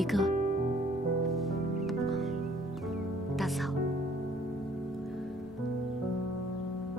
离哥，大嫂，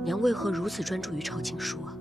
娘为何如此专注于抄经书啊？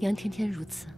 娘天天如此，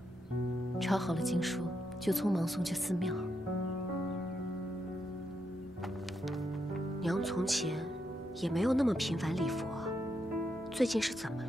抄好了经书就匆忙送去寺庙。娘从前也没有那么频繁礼佛啊，最近是怎么了？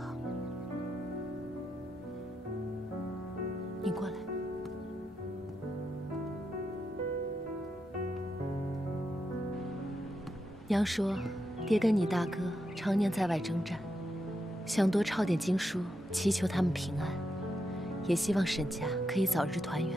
说，爹跟你大哥常年在外征战，想多抄点经书，祈求他们平安，也希望沈家可以早日团圆。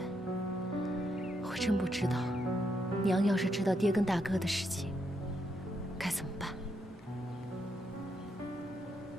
我真不知道，娘要是知道爹跟大哥的事情，该怎么办？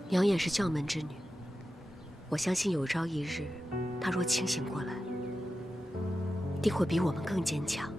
娘也是将门之女，我相信有朝一日，她若清醒过来，定会比我们更坚强，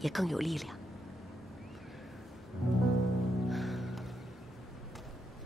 也更有力量。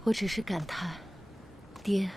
我只是感叹，爹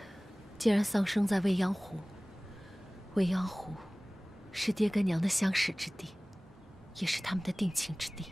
竟然丧生在未央湖。未央湖，是爹跟娘的相识之地，也是他们的定情之地。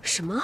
什么？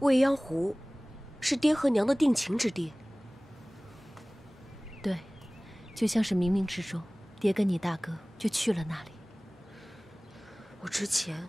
未央湖，是爹和娘的定情之地？对，就像是冥冥之中，爹跟你大哥就去了那里。我之前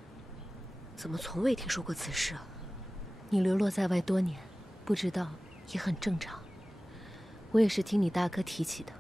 怎么从未听说过此事啊？你流落在外多年，不知道也很正常。我也是听你大哥提起的，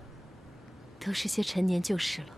都是些陈年旧事了。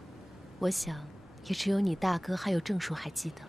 我想，也只有你大哥还有郑叔还记得。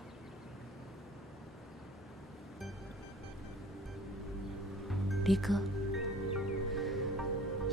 离哥，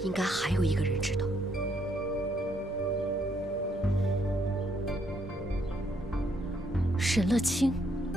应该还有一个人知道。沈乐清，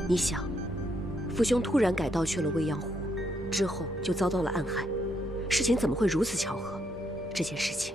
你想？父兄突然改道去了未央湖，之后就遭到了暗害，事情怎么会如此巧合？这件事情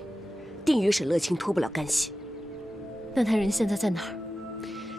定与沈乐清脱不了干系。那他人现在在哪儿？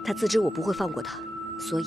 他自知我不会放过他，所以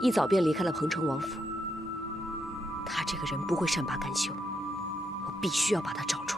一早便离开了彭城王府。他这个人不会善罢甘休，我必须要把他找出来。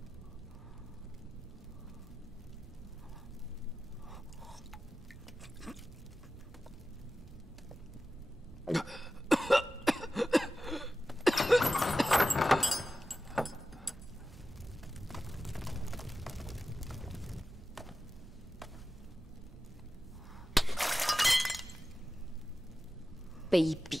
卑鄙！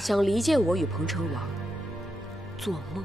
想离间我与彭城王，做梦！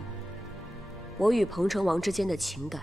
我与彭城王之间的情感，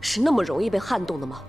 是那么容易被撼动的吗？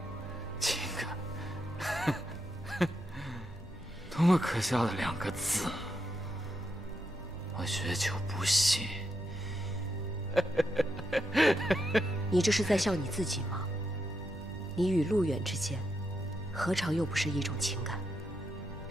情感，多么可笑的两个字！我绝就不信！你这是在笑你自己吗？你与陆远之间。何尝又不是一种情感？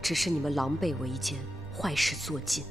只是你们狼狈为奸，坏事做尽。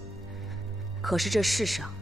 可是这世上，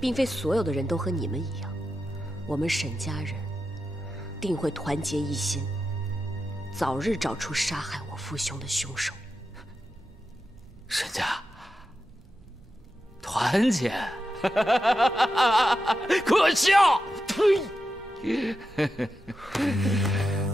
并非所有的人都和你们一样。我们沈家人定会团结一心，早日找出杀害我父兄的凶手。沈家团结，可笑！呸！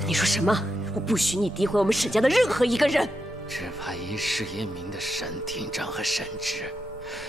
你说什么？我不许你诋毁我们沈家的任何一个人。只怕一世英名的沈厅长和沈直，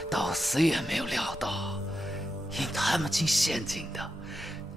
到死也没有料到，引他们进陷阱的，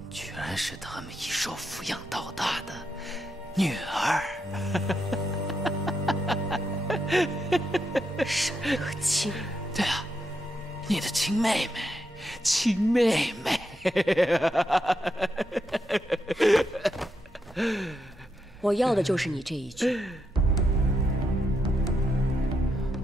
居然是他们一手抚养到大的女儿。沈乐清，对啊，你的亲妹妹，亲妹妹。我要的就是你这一句。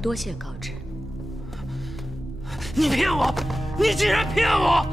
多谢告知。你骗我！你竟然骗我！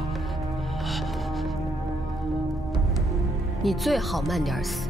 你最好慢点死。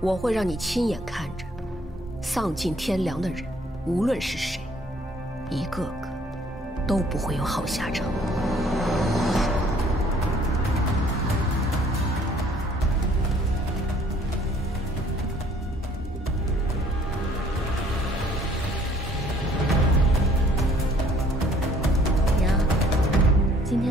我会让你亲眼看着，丧尽天良的人，无论是谁，一个个都不会有好下场。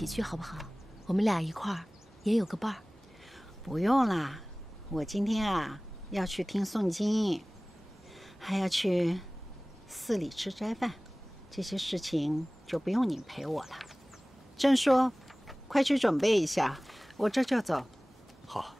起去好不好？我们俩一块儿也有个伴儿。不用啦，我今天啊要去听诵经，还要去寺里吃斋饭，这些事情就不用你陪我了。郑叔，快去准备一下，我这就走。好，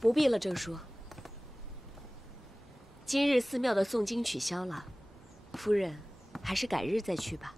不必了，郑叔。今日寺庙的诵经取消了，夫人还是改日再去吧。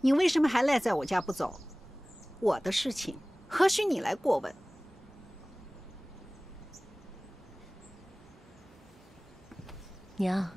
你为什么还赖在我家不走？我的事情何须你来过问？娘，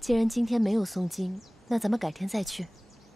既然今天没有诵经，那咱们改天再去，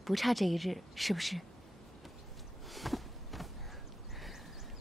不差这一日，是不是？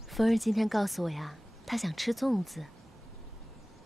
风儿今天告诉我呀，她想吃粽子。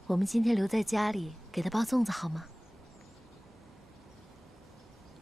我们今天留在家里给她包粽子好吗？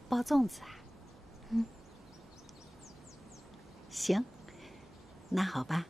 包粽子啊？嗯。行，那好吧。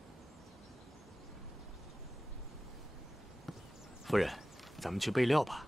夫人，咱们去备料吧。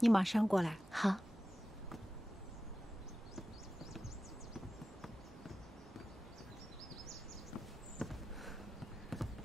你马上过来。好。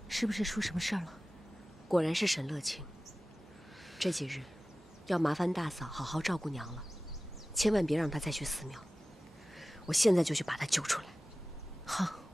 是不是出什么事儿了？果然是沈乐清。这几日，要麻烦大嫂好好照顾娘了，千万别让他再去寺庙。我现在就去把他救出来。好。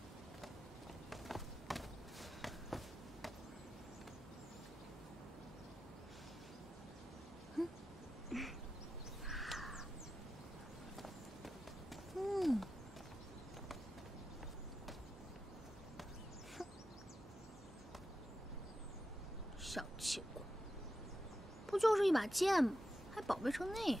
剑吗？还宝贝成那样。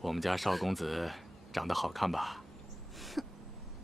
我们家少公子长得好看吧？哼，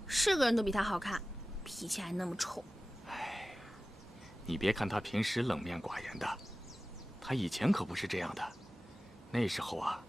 是个人都比他好看，脾气还那么臭。哎，你别看他平时冷面寡言的，他以前可不是这样的。那时候啊，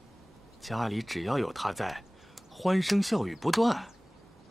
家里只要有他在，欢声笑语不断。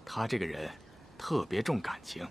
他这个人。特别重感情。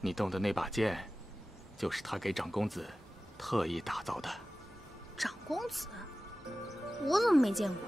你动的那把剑，就是他给长公子特意打造的。长公子，我怎么没见过？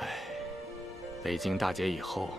唉，北京大捷以后，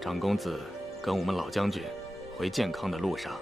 长公子跟我们老将军回健康的路上，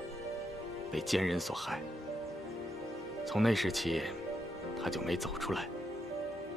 被奸人所害。从那时起，他就没走出来，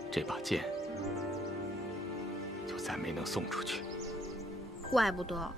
这把剑就再没能送出去。怪不得，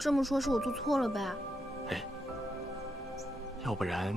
这么说是我做错了呗？哎，要不然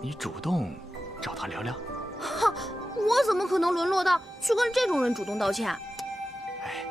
你主动找他聊聊？哼，我怎么可能沦落到去跟这种人主动道歉？哎，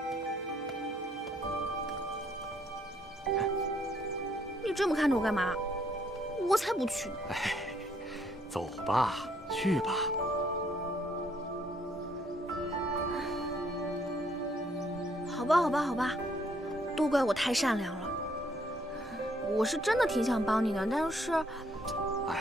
你这么看着我干嘛？我才不去呢！哎，走吧，去吧。好吧，好吧，好吧。都怪我太善良了，我是真的挺想帮你的，但是，哎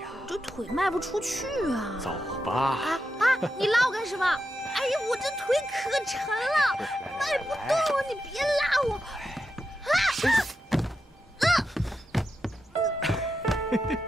呀，这腿迈不出去啊！走吧。啊啊！你拉我干什么？哎呀，我这腿可沉了，迈不动了，你别拉我！啊！你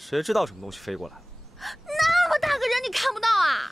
谁知道什么东西飞过来？那么大个人，你看不到啊？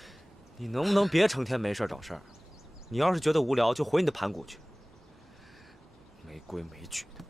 你能不能别成天没事找事儿？你要是觉得无聊，就回你的盘古去。没规没矩的。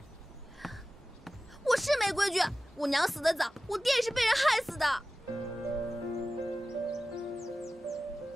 我是没规矩，我娘死的早，我爹也是被人害死的。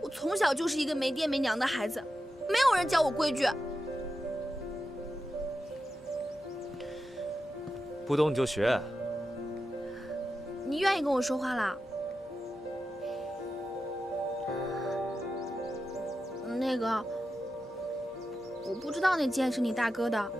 我从小就是一个没爹没娘的孩子，没有人教我规矩。不懂你就学。你愿意跟我说话啦？那个，我不知道那剑是你大哥的，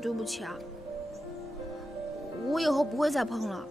对不起啊。我以后不会再碰了。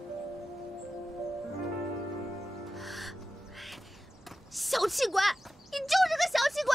小气鬼，你就是个小气鬼！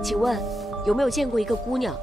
请问，有没有见过一个姑娘，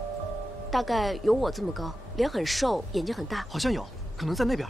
大概有我这么高，脸很瘦，眼睛很大？好像有，可能在那边。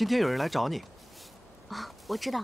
今天有人来找你，啊我知道，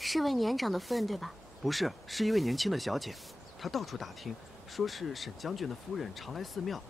是位年长的夫人，对吧？不是，是一位年轻的小姐，她到处打听，说是沈将军的夫人常来寺庙，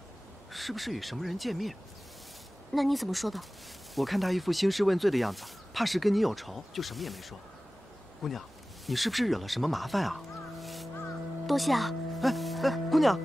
是不是与什么人见面？那你怎么说的？我看她一副兴师问罪的样子，怕是跟你有仇，就什么也没说。姑娘，你是不是惹了什么麻烦啊？多谢啊。哎哎，姑娘，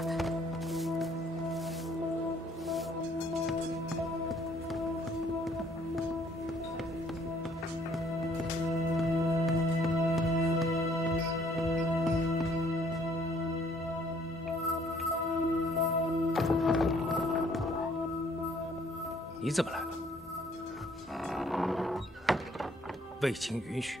未经允许，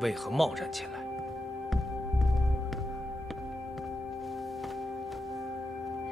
为何贸然前来？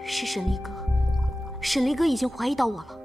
是沈离哥，沈离哥已经怀疑到我了，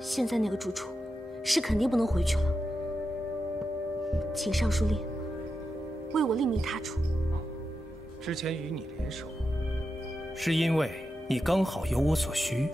现在那个住处是肯定不能回去了，请尚书令为我另觅他处。之前与你联手，是因为你刚好有我所需，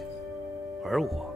而我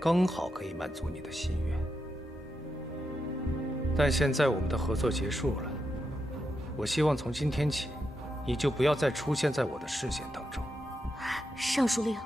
刚好可以满足你的心愿。但现在我们的合作结束了，我希望从今天起，你就不要再出现在我的视线当中。尚书令，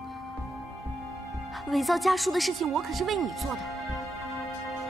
伪造家书的事情我可是为你做的，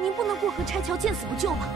您不能过河拆桥，见死不救吧？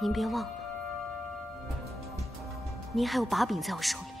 您别忘了，您还有把柄在我手里。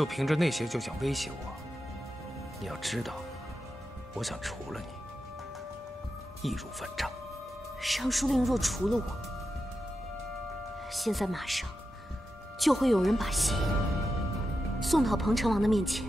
就凭着那些就想威胁我？你要知道，我想除了你，易如反掌。尚书令若除了我，现在马上就会有人把信送到彭城王的面前。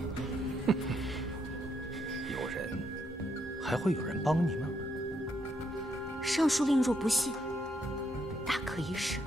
有人，还会有人帮你吗？尚书令若不信，大可一试。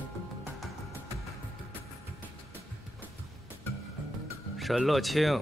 沈乐清，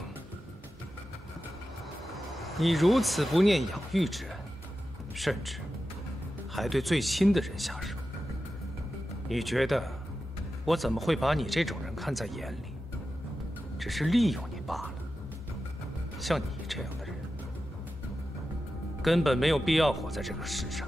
你如此不念养育之恩，甚至还对最亲的人下手，你觉得我怎么会把你这种人看在眼里？只是利用你罢了。像你这样的人，根本没有必要活在这个世上。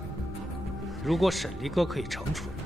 如果沈离哥可以惩处你，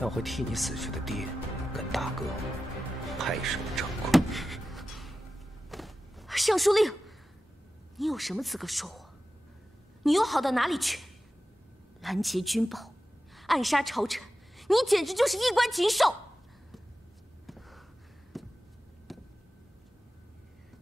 那会替你死去的爹跟大哥拍手称快。尚书令，你有什么资格说我？你又好到哪里去？拦截军报，暗杀朝臣，你简直就是衣冠禽兽！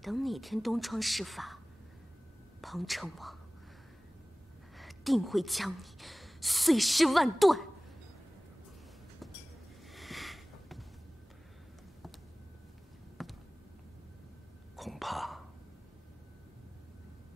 等哪天东窗事发，彭城王定会将你碎尸万段。恐怕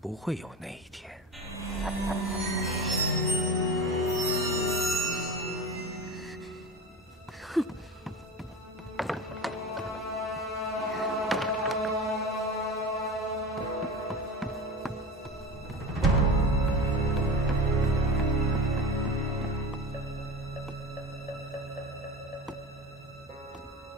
不会有那一天。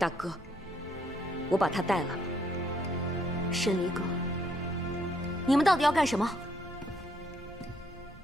大哥，我把他带来了。沈离哥，你们到底要干什么？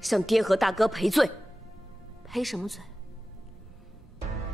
向爹和大哥赔罪。赔什么罪？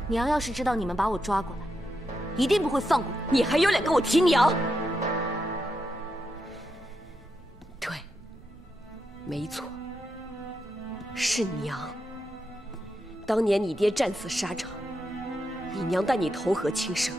娘要是知道你们把我抓过来，一定不会放过你。你还有脸跟我提娘？对，没错，是娘。当年你爹战死沙场，你娘带你投河轻生，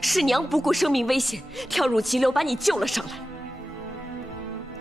是娘不顾生命危险跳入急流把你救了上来。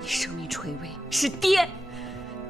你生命垂危，是爹。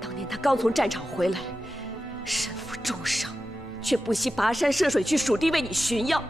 当年他刚从战场回来，身负重伤，却不惜跋山涉水去蜀地为你寻药。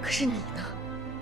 可是你呢？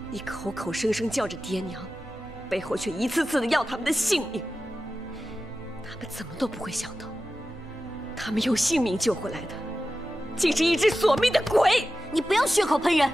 你口口声声叫着爹娘，背后却一次次的要他们的性命。他们怎么都不会想到，他们用性命救回来的，竟是一只索命的鬼！你不要血口喷人！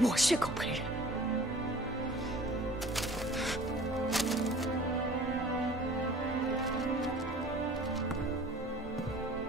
我血口喷人？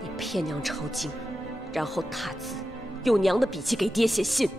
你骗娘抄经，然后踏字，用娘的笔迹给爹写信。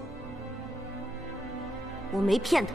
我没骗他，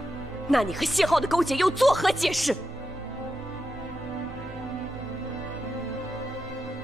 那你和谢浩的勾结又作何解释？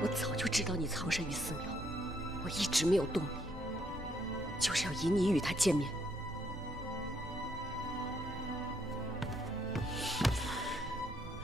我早就知道你藏身于寺庙，我一直没有动你，就是要引你与他见面。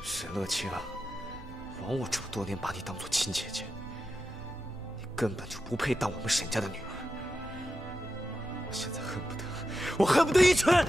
沈乐清啊，枉我这么多年把你当做亲姐姐，你根本就不配当我们沈家的女儿。我现在恨不得，我恨不得一拳！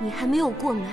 你还没有过门，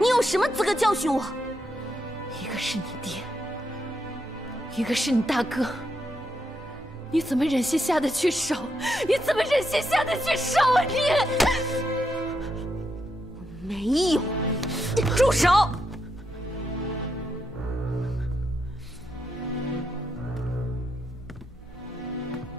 你有什么资格教训我？一个是你爹，一个是你大哥，你怎么忍心下得去手？你怎么忍心下得去手啊你？没有，住手！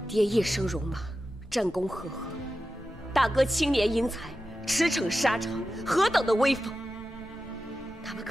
爹一生戎马，战功赫赫；大哥青年英才。驰骋沙场，何等的威风！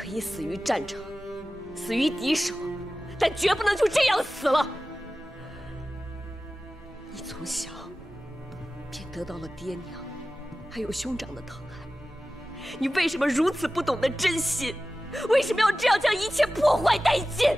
可以死于战场，死于敌手，但绝不能就这样死了。你从小便得到了爹娘，还有兄长的疼爱，你为什么如此不懂得珍惜？为什么要这样将一切破坏殆尽？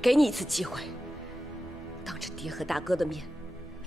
给你一次机会，当着爹和大哥的面，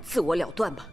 自我了断吧。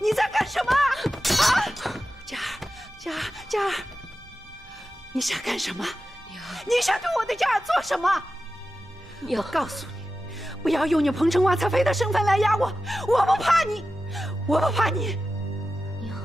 你在干什么啊？佳儿，佳儿，佳儿，你想干什么？娘，你想对我的佳儿做什么？娘，我告诉你，不要用你彭城瓦侧妃的身份来压我，我不怕你，我不怕你。娘，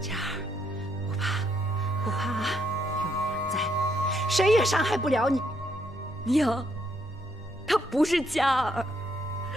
佳儿，不怕，不怕啊，有娘在，谁也伤害不了你。娘，他不是佳儿，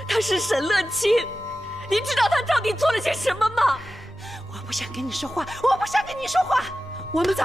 他是沈乐清。你知道他到底做了些什么吗？我不想跟你说话，我不想跟你说话。我们走。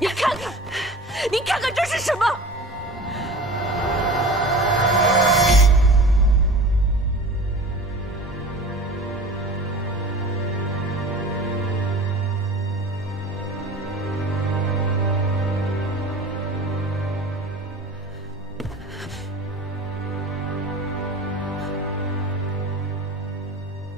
你看看，你看看这是什么？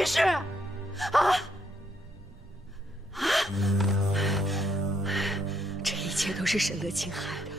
回事？啊啊！这一切都是沈乐清害的。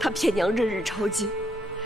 他骗娘日日抄经，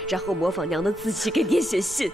然后模仿娘的字迹给爹写信，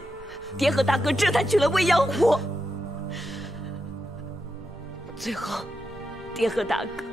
爹和大哥这才娶了未央湖。最后，爹和大哥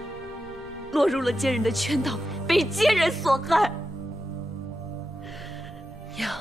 落入了奸人的圈套，被奸人所害。娘，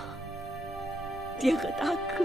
爹和大哥。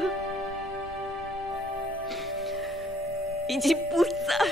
已经不在了，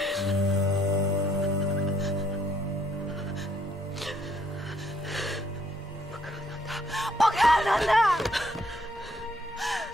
不可能的，不可能的！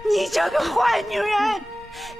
你这个坏女人，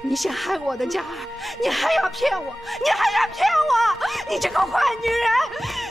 你想害我的佳儿，你还要骗我，你还要骗我！你这个坏女人，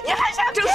你还想骗我！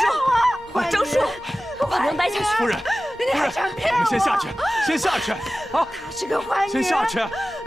娘待下去。夫人，你还想骗我们先下去，先下去啊！她是个坏女人，先下去。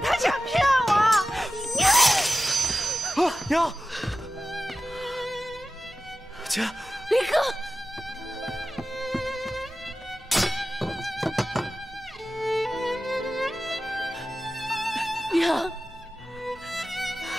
她想骗我。啊，娘，姐，李哥。娘，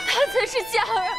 他才是佳儿，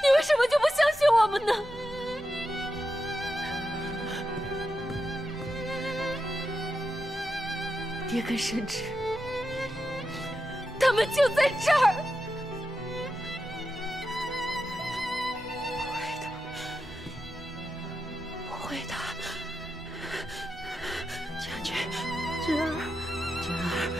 你为什么就不相信我们呢？爹跟神芝，他们就在这儿。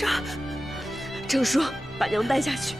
怎么回事？郑叔，把娘带下去。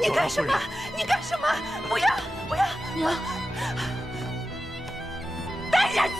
你干什么？你干什么？不要，不要！娘，带下去！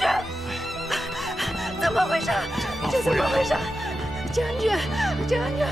怎么回事？这怎么回事？将军，将军！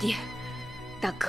爹，大哥，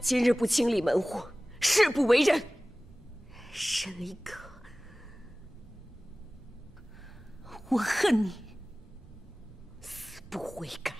今日不清理门户，誓不为人。生了一个，我恨你，死不悔改。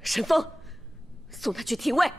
沈峰，送他去廷尉。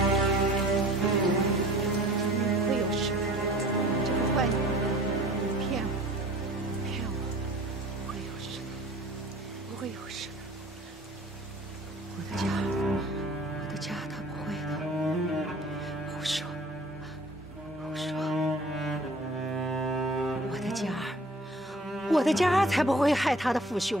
我的家才不会害他的父兄。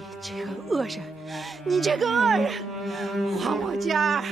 你这个恶人，你这个恶人，还我家，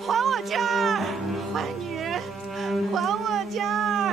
还我家儿，坏女人！还我家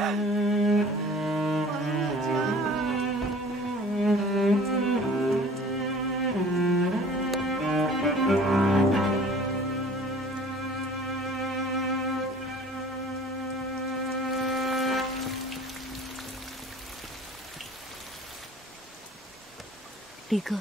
李哥，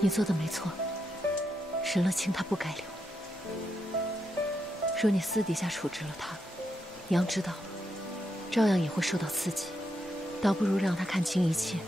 你做的没错，沈乐清他不该留。若你私底下处置了他，娘知道了，照样也会受到刺激，倒不如让他看清一切，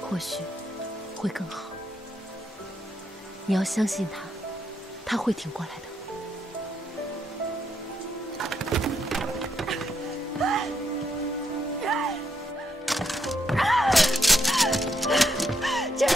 或许会更好。你要相信他，他会挺过来的。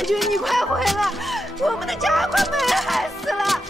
将军，你快回来！我们的家快被人害死了！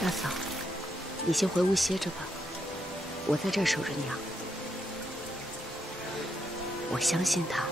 大嫂，你先回屋歇着吧，我在这儿守着娘。我相信他。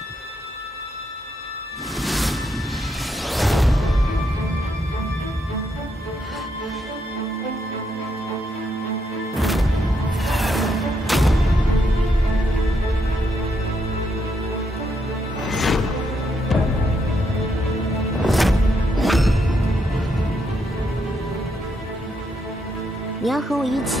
和我一起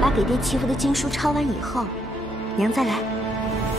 把给爹祈福的经书抄完以后，娘再来。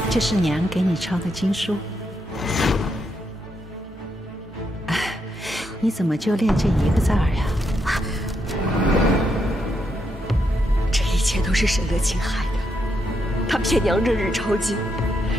这是娘给你抄的经书。你怎么就练这一个字儿呀？这一切都是沈乐清害的，他骗娘日日抄经，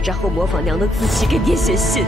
然后模仿娘的字迹给爹写信，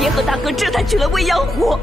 爹和大哥这才娶了未央湖。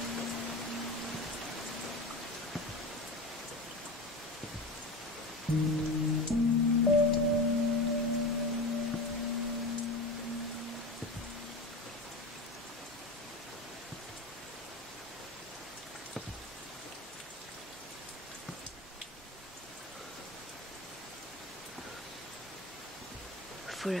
夫人，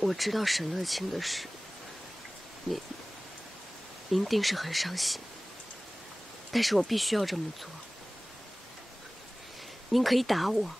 我知道沈乐清的事，您您定是很伤心，但是我必须要这么做。您可以打我，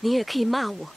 您也可以骂我，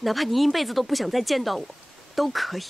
哪怕您一辈子都不想再见到我，都可以。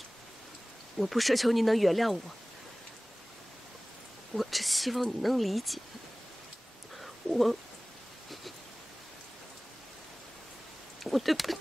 我不奢求您能原谅我，我只希望你能理解我。我对不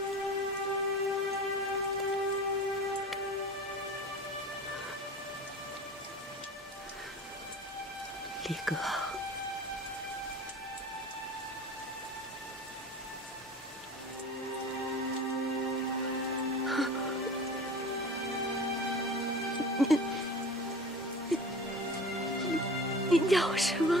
什么？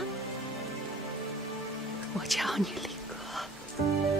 我叫你李哥。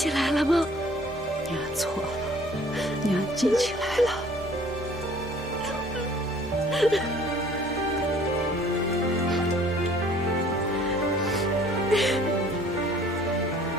起来了吗？娘错了，娘记起来了。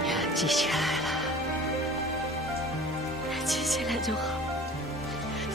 娘记起来了，记起来就好，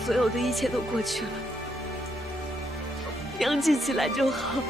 所有的一切都过去了，娘记起来就好。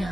娘，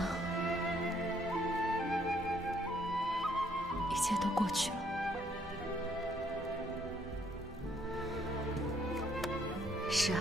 一切都过去了。是啊，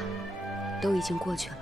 都已经过去了。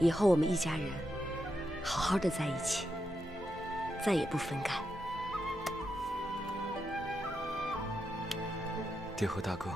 以后我们一家人好好的在一起，再也不分开。爹和大哥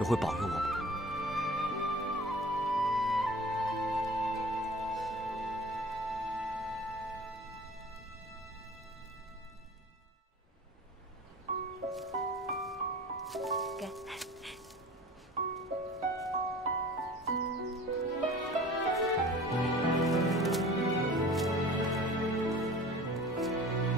也会保佑我们。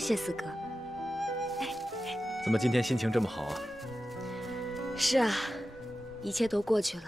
谢四哥。怎么今天心情这么好啊？是啊，一切都过去了，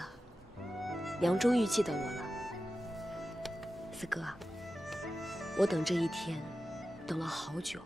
娘终于记得我了。四哥，我等这一天等了好久。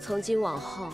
从今往后，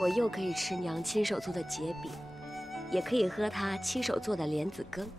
我又可以吃娘亲手做的结饼，也可以喝她亲手做的莲子羹，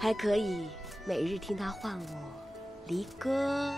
还可以每日听她唤我“离哥，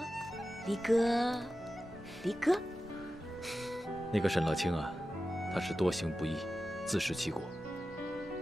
离哥”。离歌，那个沈乐清啊，他是多行不义，自食其果，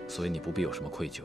所以你不必有什么愧疚。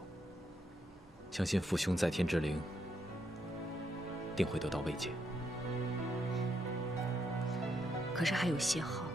相信父兄在天之灵，定会得到慰藉。可是还有谢浩，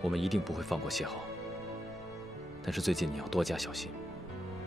我们一定不会放过谢浩。但是最近你要多加小心，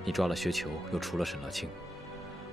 你抓了薛球，又除了沈乐清，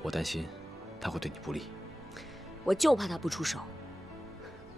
我担心他会对你不利。我就怕他不出手。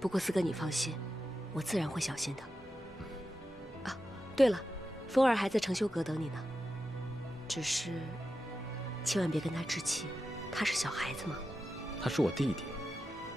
不过四哥，你放心，我自然会小心的。啊，对了，风儿还在承修阁等你呢。只是，千万别跟他置气，他是小孩子嘛。他是我弟弟，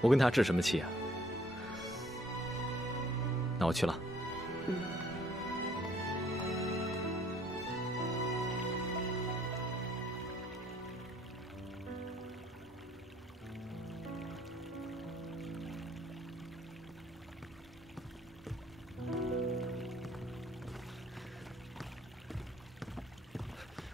我跟他置什么气啊？那我去了。嗯。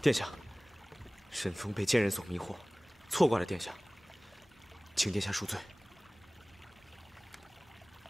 殿下，沈峰被奸人所迷惑，错怪了殿下，请殿下恕罪。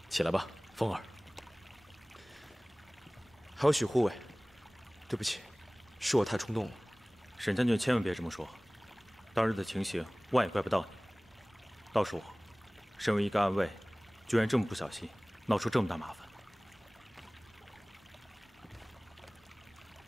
起来吧，风儿。还有许护卫，对不起，是我太冲动了。沈将军千万别这么说，当日的情形万也怪不到你。倒是我，身为一个暗卫，居然这么不小心，闹出这么大麻烦。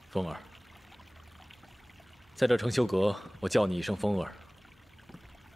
风儿。在这成修阁，我叫你一声风儿。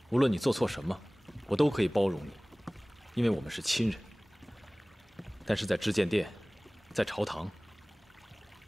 无论你做错什么，我都可以包容你，因为我们是亲人。但是在知见殿，在朝堂，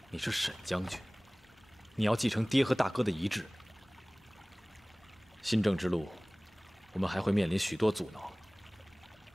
你是沈将军，你要继承爹和大哥的遗志。新政之路，我们还会面临许多阻挠，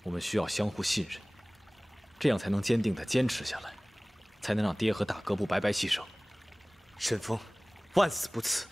我们需要相互信任，这样才能坚定的坚持下来，才能让爹和大哥不白白牺牲。沈峰。万死不辞。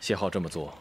谢浩这么做，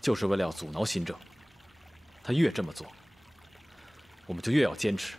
就是为了要阻挠新政。他越这么做，我们就越要坚持。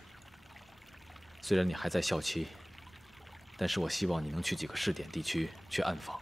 虽然你还在校期，但是我希望你能去几个试点地区去暗访，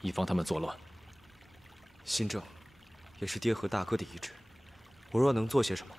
以防他们作乱。新政，也是爹和大哥的遗志。我若能做些什么，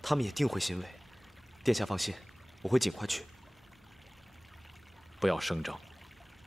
他们也定会欣慰。殿下放心，我会尽快去。不要声张，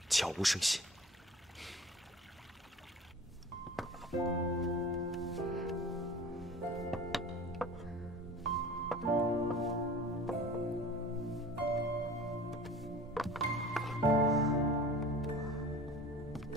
悄无声息。大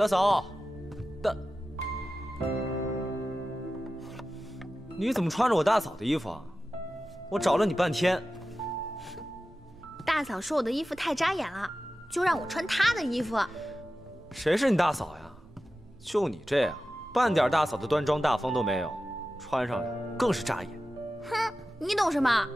嫂，大，你怎么穿着我大嫂的衣服啊？我找了你半天。大嫂说我的衣服太扎眼了，就让我穿她的衣服。谁是你大嫂呀？就你这样，半点大嫂的端庄大方都没有，穿上来更是扎眼。哼，你懂什么？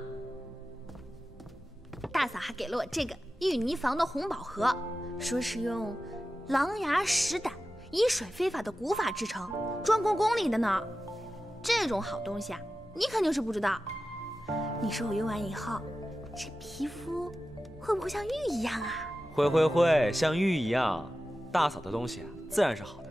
大嫂还给了我这个玉泥坊的红宝盒，说是用狼牙石胆以水非法的古法制成，专攻宫里的呢。这种好东西啊，你肯定是不知道。你说我用完以后，这皮肤会不会像玉一样啊？会会会，像玉一样。大嫂的东西自然是好的。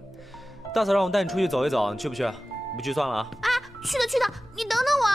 大嫂让我带你出去走一走，你去不去？不去算了啊。啊，去的去的，你等等我。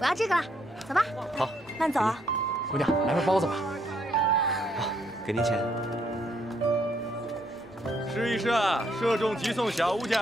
我要这个了，走吧。好，慢走啊。姑娘，来份包子吧。好，给您钱。试一试，射中即送小物件。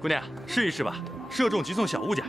姑娘，试一试吧，射中即送小物件。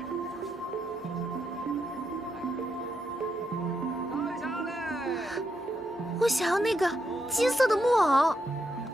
我想要那个金色的木偶。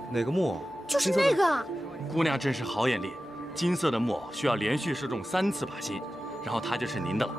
哪个木偶？就是那个。姑娘真是好眼力，金色的木偶需要连续射中三次靶心，然后它就是您的了。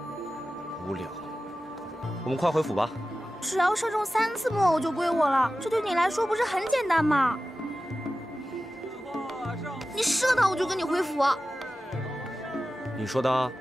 无聊，我们快回府吧。只要射中三次木偶就归我了，这对你来说不是很简单吗？你射到我就跟你回府。你说的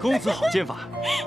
公子好剑法，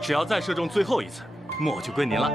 只要再射中最后一次，木偶就归您了。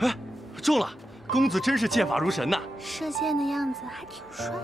哎，中了！公子真是剑法如神呐！射箭的样子还挺帅的。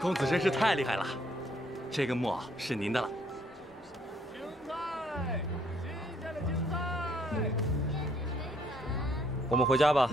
公子真是太厉害了！这个木偶是您的了。我们回家吧。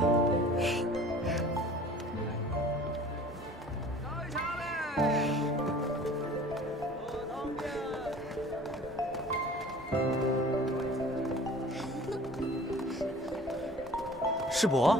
世伯，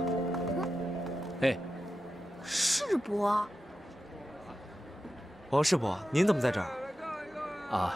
哎，世伯，王世伯，您怎么在这儿？啊。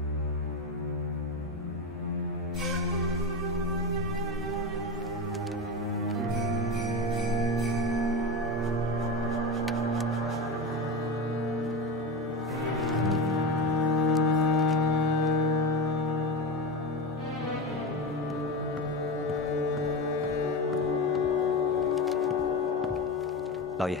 老爷，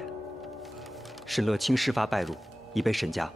沈乐清事发败露，已被沈家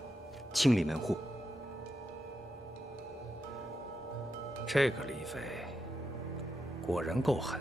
清理门户。这个李妃果然够狠。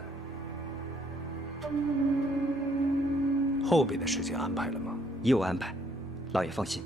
后边的事情安排了吗？已有安排，老爷放心。